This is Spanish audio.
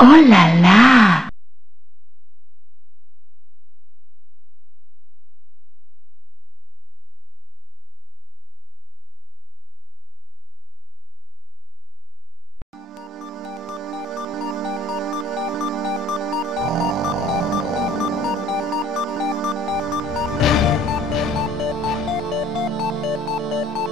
¡Oh!